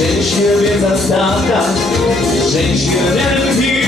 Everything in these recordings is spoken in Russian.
Женщина без остатка, женщина для любви,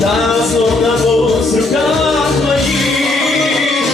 Та словно воз в руках моих.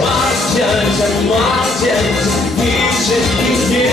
Мартянка, мартянка, ты же нигде,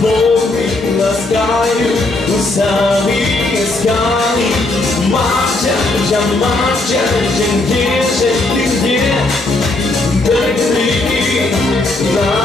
Боги ласкаю усами искали. Где же ты где? Только ты на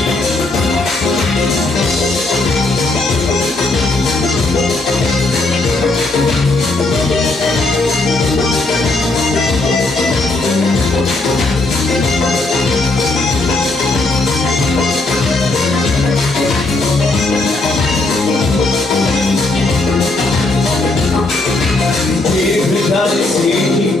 Снеги,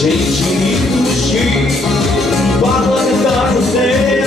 женщины и мужчины, Падла карусель,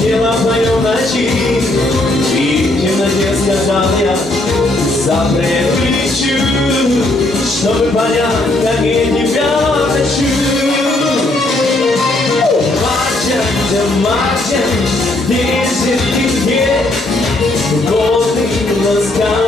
тело мое ночи, И в темноте сказал я, прилечу, Чтобы понять, как я тебя хочу. Мачанька, где же ты где? Голый ласкай,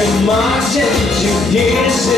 Мачанька, мачанька, где же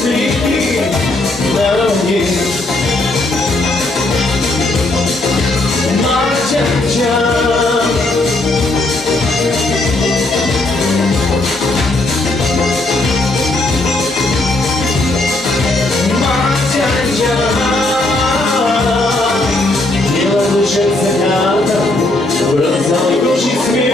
ты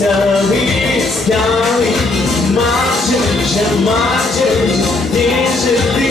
Sabir, Gary, Martin, Jamajer, Ninja Lee.